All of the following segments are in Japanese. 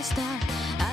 あ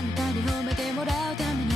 んたに褒めてもらうために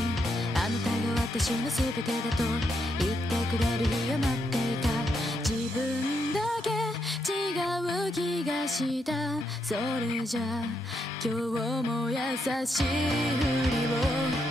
あなたが私の全てだと言ってくれる日を待っていた自分だけ違う気がした。それじゃ今日も優しいふりを。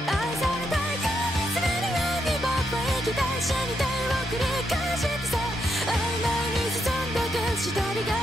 愛されたいか見つめるように僕は行きたい。死にたいを繰り返してさ。曖昧に進んだ口取りが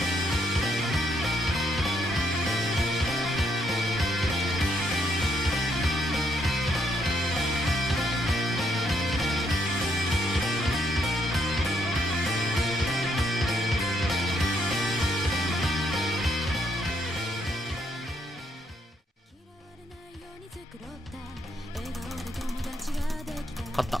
勝った。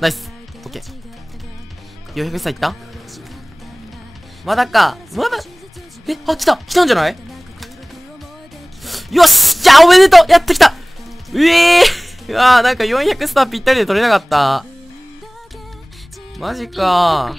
ナイス。オッケー。400歳いった？まだか。まだ？えあ来た。来たんじゃない？よし！じゃあおめでとう。やってきた。うえー。うわーなんか400スターぴったりで取れなかった。マジか、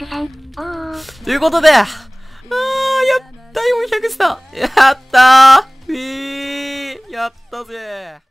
ということで、あー、やった !400 スター。やったー。えー、やったぜ。